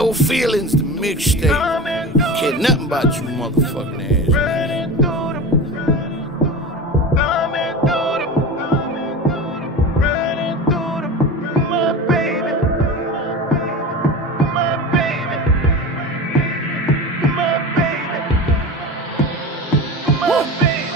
No feelings, the mixtape. Care nothing about you, motherfucking ass.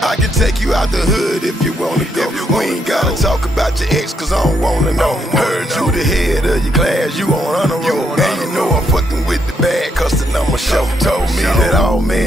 I can take you out the hood if you wanna go. We ain't gotta talk about your ex, cause I don't wanna know. Heard you the head of your class, you on honor roll.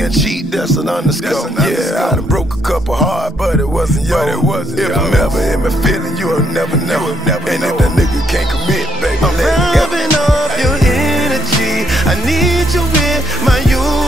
Men cheat, that's an underscore. Yeah, I done broke a couple hard, but it wasn't yo. If I'm ever in my feeling, you'll never know. And if that nigga can't commit, baby, I'm let rubbing off your energy. I need you in my universe.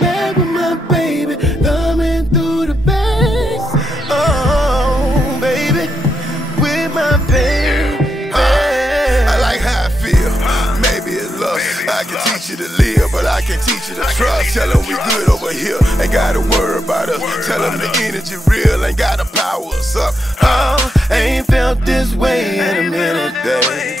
Love. I can teach you to live, but I can teach you to trust. Tell 'em we good over here. Ain't gotta worry about us. Tell 'em the energy real. Ain't gotta power us up. Oh, ain't felt this way in a minute, babe.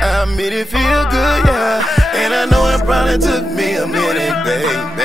I made it feel good, yeah. And I know it probably took me a minute, baby.